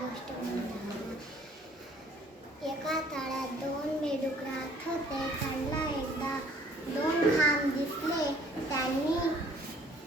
गोष्ट एका ताळ्यात दोन बेडूक राहत होते. त्यांना एकदा दोन खांब दिसले. त्यांनी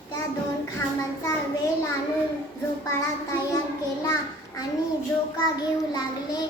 त्या दोन खांबांचा वेल आणून झोपाळा तयार केला आणि झोका घेऊ लागले.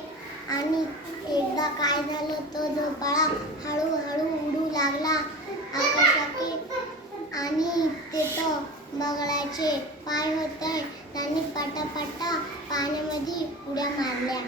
आणि एकदा काय झालं तो झोपाळा हळूहळू उडू लागला. आकाशात आणि तिथं बगळाचे पाय होते. पटापटा पाण्यामध्ये उड्या मारल्या.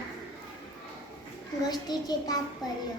गोष्टीचे तात्पर्य.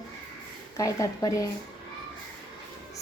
काय तात्पर्य? आहे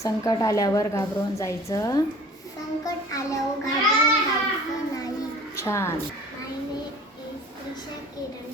संकट आल्यावर घाबरून जायचं. संकट आल्यावर घाबरून जायचं नाही. छान.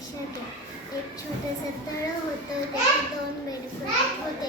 Shade. एक छोटंसं तळ होतं त्याचे दोन बेडूक राहत होते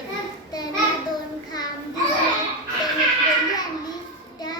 त्यांना दोन खांब दिसले त्यांनी खोली आणली त्या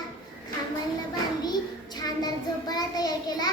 खांबांना बांधली छानदार झोपाळा तयार केला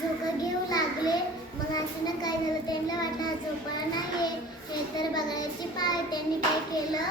झोका घेऊ लागले मग असं काय झालं त्यांना वाटलं हा झोपाळा नाही हे तर बघायची पाय त्यांनी काय केलं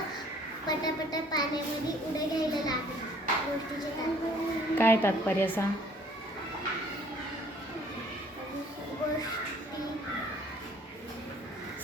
पटापटा पाण्यामध्ये उड्या घ्यायला लागले गोष्टीचे तात्पर्य. काय तात्पर्य सांग?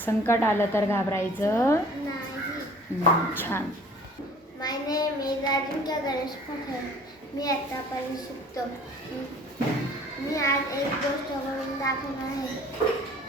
संकट आलं तर घाबरायचं? नाही. छान. My name is Ajinkya Ganesh Pathan. मी आता पण शिकतो. मी आज एक गोष्ट करून दाखवणार आहे.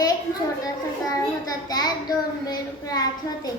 एक छोटासा तळ होता. त्यात दोन बेडूक राहत होते.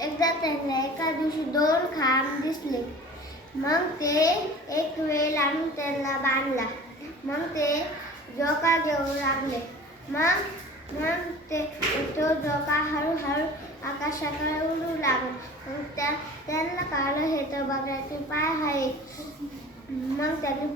एकदा त्यांना एका दिवशी दोन खांब दिसले. मग ते एक वेळ आणून त्यांना बांधला. मग ते झोका घेऊ लागले. मग मग ते तो झोका हळूहळू आकाशाकडे उडू लागला. मग त्या त्यांना कळलं हे तर बघायचे पाय आहे त्यांनी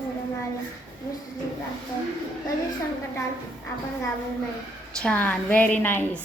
उड्या मारल्या दुसरी गोष्ट, कधी संकट आलं आपण घाबरू नये छान. Very nice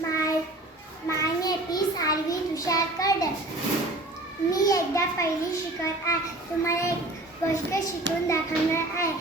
my my name is Saarvi Tushar Kadar मी एकदा पहिली शिकत आहे. तुम्हाला एक गोष्ट शिकून दाखवणार आहे.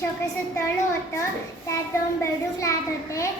छोटंसं तळ होतं. त्यात दोन बेडूक राहत होते.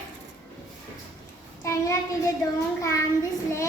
त्यांना तिथे दोन खांब दिसले.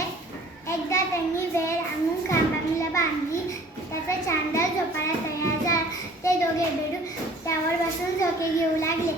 एकदा त्यांनी वेळ आणून खांबाला बांधली. त्याचा चांदर झोपायला तयार झाला. ते दोघे बेडूक त्यावर बसून झोके घेऊ लागले.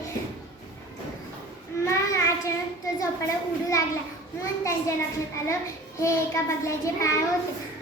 मग अचानक तो झोपायला उडू लागला. मग त्यांच्या लक्षात आलं हे एका बगल्याचे पाय होते.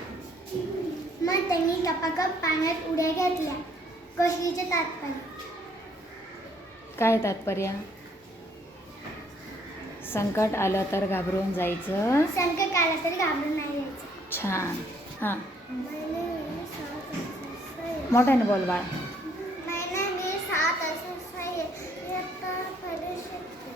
मग त्यांनी टपाकप पाण्यात उड्या घेतल्या. गोष्टीचे तात्पर्य? काय तात्पर्य? संकट आलं तर घाबरून जायचं. संकट आला तरी घाबरून नाही यायचं छान. हां. मोठ्याने बोल बाळ. महिना मी सात असं इयत्ता पहिली शिकते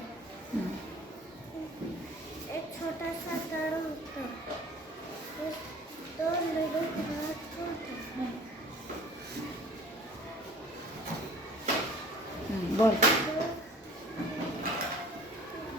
हम्म. एक छोटासा तळ होतं दोन बेडूक राहत होते हम्म, बोल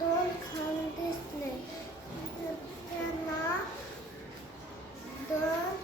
दोन खांब दिसले त्यांना दोन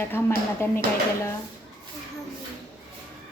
त्या खांबांना त्यांनी काय केलं?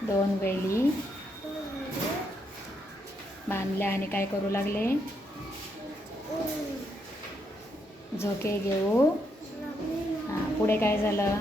दोन वेली बांधल्या आणि काय करू लागले? झोके घेऊ. हां पुढे काय झालं?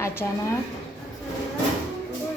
अचानक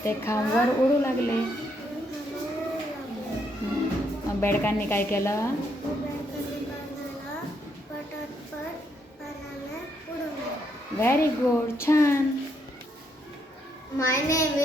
ते खांबवर उडू लागले. मग बेडकांनी काय केलं? व्हेरी गुड छान माय नेम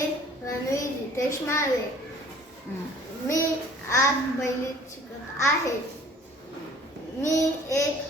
इज माळवे हम्म. मी आज पहिलीत शिकत आहे. मी एक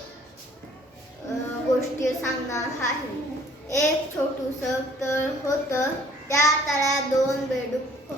गोष्टी सांगणार आहे. एक छोटूस तळ होतं. त्या तळ्यात दोन बेडूक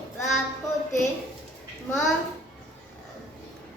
होते. मग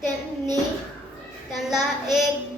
त्यांनी त्यांना एक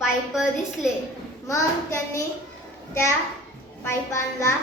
पाईप दिसले. मग त्यांनी त्या पाईपांना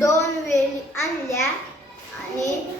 दोन वेळी आणल्या आणि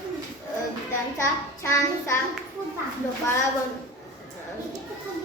त्यांचा छानसा झोपाळा बन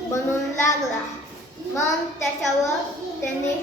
बनवून लागला. मग त्याच्यावर त्यांनी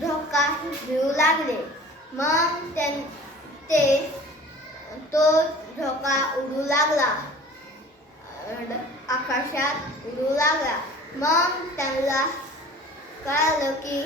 धोका घेऊ लागले. मग त्यां ते तो झोका उडू लागला. आकाशात उडू लागला. मग त्यांना कळालं की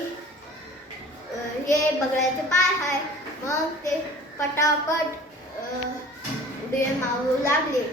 हे बगड्याचे पाय आहे मग ते पटापट उडी मारू लागले.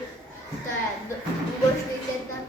तर गोष्टीचे तर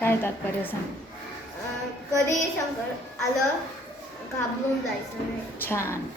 काय तात्पर्य सांग? कधी संकट आलं घाबरून जायचं नाही. छान.